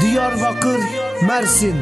Diyarbakır, Mersin.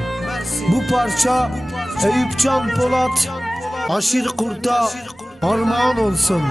Bu parça Eyüp Can Polat Aşir Kurt'a armağan olsun.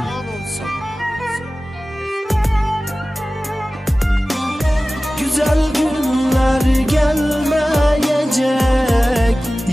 Güzel günler gelmeyecek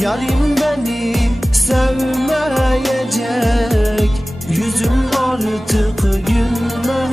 Yarim beni sevmeyecek. Yüzüm artık gülmeyecek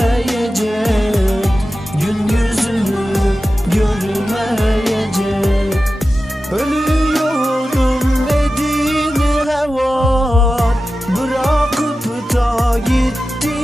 gitti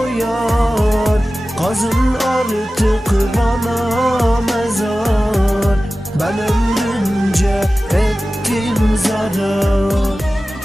o yar Kazın artık bana mezar Ben ömrümce ettim zarar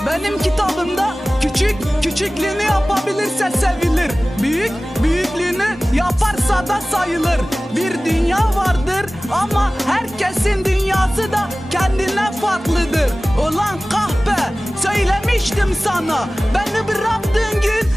Benim kitabımda küçük küçüklüğünü yapabilirse sevilir. Büyük büyüklüğünü yaparsa da sayılır. Bir dünya vardır ama herkesin dünyası da kendine farklıdır. Ulan kahpe söylemiştim sana. Beni bıraktığın gün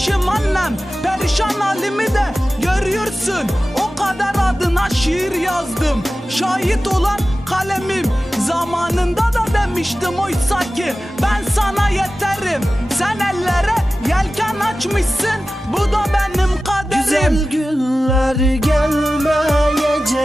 delirmişim annem. Perişan halimi de görüyorsun. O kadar adına şiir yazdım. Şahit olan kalemim. Zamanında da demiştim oysa ki ben sana yeterim. Sen ellere yelken açmışsın. Bu da benim kaderim. Güzel günler gelmeyecek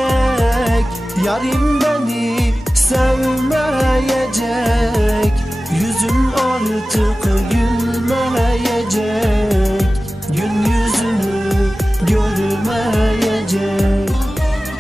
Yarim beni sevmeyecek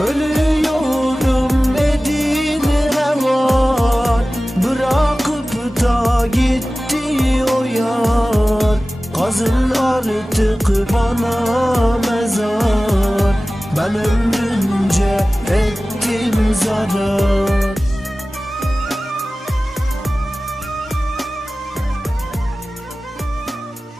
Ölüyorum edini hevan Bırakıp da gitti o yar. Kazın artık bana mezar. Ben zarar